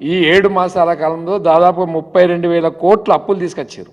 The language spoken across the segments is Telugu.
ఈ ఏడు మాసాల కాలంలో దాదాపు ముప్పై రెండు వేల కోట్ల అప్పులు తీసుకొచ్చారు.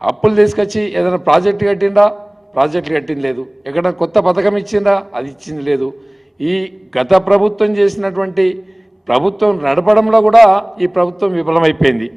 అప్పులు తీసుకొచ్చి ఏదైనా ప్రాజెక్టు కట్టిందా ప్రాజెక్టులు కట్టింది లేదు. ఎక్కడ కొత్త పథకం ఇచ్చిందా? అది ఇచ్చింది లేదు. ఈ గత ప్రభుత్వం చేసినటువంటి ప్రభుత్వం నడపడంలో కూడా ఈ ప్రభుత్వం విఫలమైపోయింది.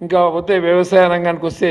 ఇంకా పోతే వ్యవసాయ రంగానికి వస్తే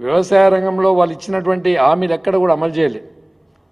వ్యవసాయ రంగంలో వాళ్ళు ఇచ్చినటువంటి హామీలు ఎక్కడ కూడా అమలు చేయలేదు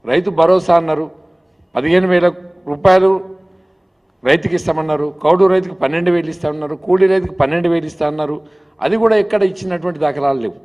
రైతు భరోసా అన్నారు. పదిహేను వేల రూపాయలు రైతుకి ఇస్తామన్నారు కౌడు రైతుకి పన్నెండు వేలు ఇస్తామన్నారు కూలీ రైతుకి పన్నెండు వేలు ఇస్తా అన్నారు అది కూడా ఎక్కడ ఇచ్చినటువంటి దాఖలాలు లేవు.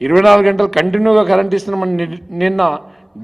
ఇరవై నాలుగు గంటలు కంటిన్యూగా కరెంట్ ఇస్తున్నామని నిన్న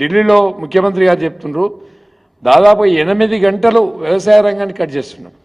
ఢిల్లీలో ముఖ్యమంత్రి గారు చెప్తుండ్రు. దాదాపు ఎనిమిది గంటలు వ్యవసాయ రంగాన్ని కట్ చేస్తున్నారు.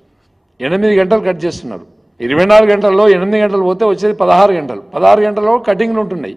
ఎనిమిది గంటలు కట్ చేస్తున్నారు. ఇరవై నాలుగు గంటల్లో ఎనిమిది గంటలు పోతే వచ్చేది పదహారు గంటలు. పదహారు గంటల్లో కటింగ్లు ఉంటున్నాయి.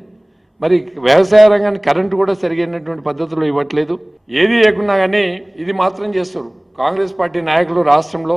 మరి వ్యవసాయ రంగానికి కరెంటు కూడా సరిగైనటువంటి పద్ధతిలో ఇవ్వట్లేదు. ఏది లేకున్నా కానీ ఇది మాత్రం చేస్తారు కాంగ్రెస్ పార్టీ నాయకులు రాష్ట్రంలో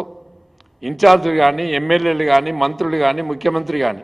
ఇన్ఛార్జీలు కానీ ఎమ్మెల్యేలు కానీ మంత్రులు కానీ ముఖ్యమంత్రి కానీ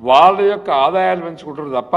వాళ్ళ యొక్క ఆదాయాలు పెంచుకుంటారు తప్ప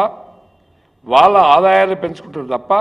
వాళ్ళ ఆదాయాలు పెంచుకుంటారు తప్ప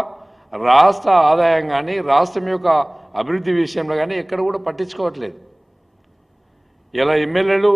రాష్ట్ర ఆదాయం కానీ రాష్ట్రం యొక్క అభివృద్ధి విషయంలో కానీ ఎక్కడ కూడా పట్టించుకోవట్లేదు. ఇలా ఎమ్మెల్యేలు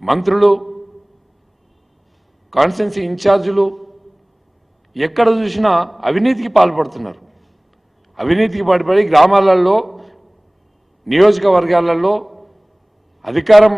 మంత్రులు కాన్స్టిట్యున్సీ ఇన్ఛార్జీలు ఎక్కడ చూసినా అవినీతికి పాల్పడుతున్నారు. అవినీతికి పాటుపడి గ్రామాలలో నియోజకవర్గాలలో అధికారం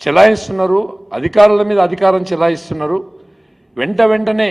చెలాయిస్తున్నారు అధికారుల మీద అధికారం చెలాయిస్తున్నారు. వెంట వెంటనే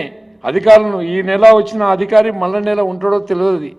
అధికారులను ఈ నెల వచ్చిన అధికారి మళ్ళా నెల ఉంటాడో తెలియదు.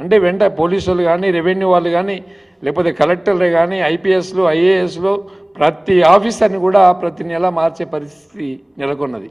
అంటే వెంట పోలీసులు కానీ రెవెన్యూ వాళ్ళు కానీ లేకపోతే కలెక్టర్లే కానీ ఐపీఎస్లు ఐఏఎస్లు ప్రతి ఆఫీసర్ని కూడా ప్రతి నెల మార్చే పరిస్థితి నెలకొన్నది.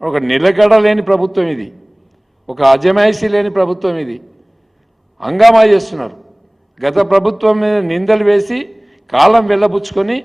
ఒక నిలకడ లేని ప్రభుత్వం ఇది. ఒక అజమాయిషీ లేని ప్రభుత్వం ఇది. హంగామా చేస్తున్నారు. గత ప్రభుత్వం మీద నిందలు వేసి కాలం వెళ్ళబుచ్చుకొని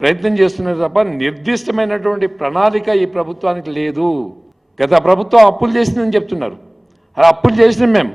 ప్రయత్నం చేస్తున్నారు తప్ప నిర్దిష్టమైనటువంటి ప్రణాళిక ఈ ప్రభుత్వానికి లేదు. గత ప్రభుత్వం అప్పులు చేసిందని చెప్తున్నారు. అలా అప్పులు చేసినాం మేము.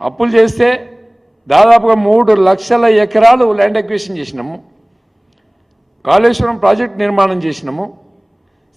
అప్పులు చేస్తే దాదాపుగా మూడు లక్షల ఎకరాలు ల్యాండ్ ఎక్విషన్ చేసినాము. కాళేశ్వరం ప్రాజెక్ట్ నిర్మాణం చేసినాము.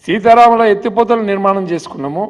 సీతారాముల ఎత్తిపోతలు నిర్మాణం చేసుకున్నాము.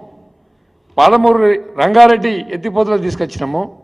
పాలమూరు రంగారెడ్డి ఎత్తిపోతలు తీసుకొచ్చినాము.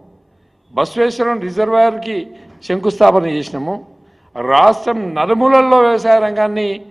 బసవేశ్వరం రిజర్వాయర్కి శంకుస్థాపన చేసినాము. రాష్ట్రం నలుమూలల్లో వ్యవసాయ రంగాన్ని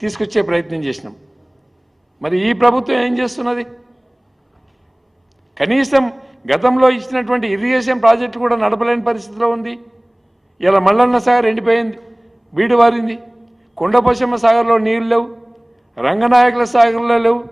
తీసుకొచ్చే ప్రయత్నం చేసినాం. మరి ఈ ప్రభుత్వం ఏం చేస్తున్నది? కనీసం గతంలో ఇచ్చినటువంటి ఇరిగేషన్ ప్రాజెక్టు కూడా నడపలేని పరిస్థితిలో ఉంది. ఇలా మల్లన్న సాగర్ ఎండిపోయింది బీడు వారింది. కొండపోశమ్మ సాగర్లో నీళ్ళు లేవు. రంగనాయకుల సాగర్లో లేవు.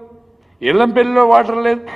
ఎల్లంపల్లిలో వాటర్ లేదు.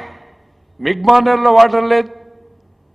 మిగ్మానర్లో వాటర్ లేదు.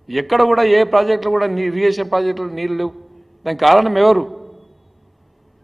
ఎక్కడ కూడా ఏ ప్రాజెక్టులో కూడా నీ ఇరిగేషన్ ప్రాజెక్టులో నీళ్ళు లేవు. దానికి కారణం ఎవరు?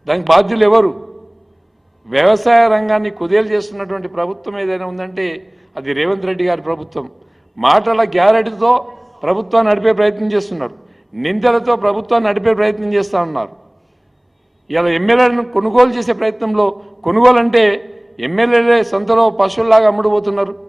దానికి బాధ్యులు ఎవరు? వ్యవసాయ రంగాన్ని కుదేలు చేస్తున్నటువంటి ప్రభుత్వం ఏదైనా ఉందంటే అది రేవంత్ రెడ్డి గారి ప్రభుత్వం. మాటల గ్యారెంటీతో ప్రభుత్వాన్ని నడిపే ప్రయత్నం చేస్తున్నారు. నిందలతో ప్రభుత్వాన్ని నడిపే ప్రయత్నం చేస్తూ ఉన్నారు. ఇలా ఎమ్మెల్యేలను కొనుగోలు చేసే ప్రయత్నంలో కొనుగోలు అంటే ఎమ్మెల్యేలే సొంతలో పశువుల్లాగా అమ్ముడుపోతున్నారు.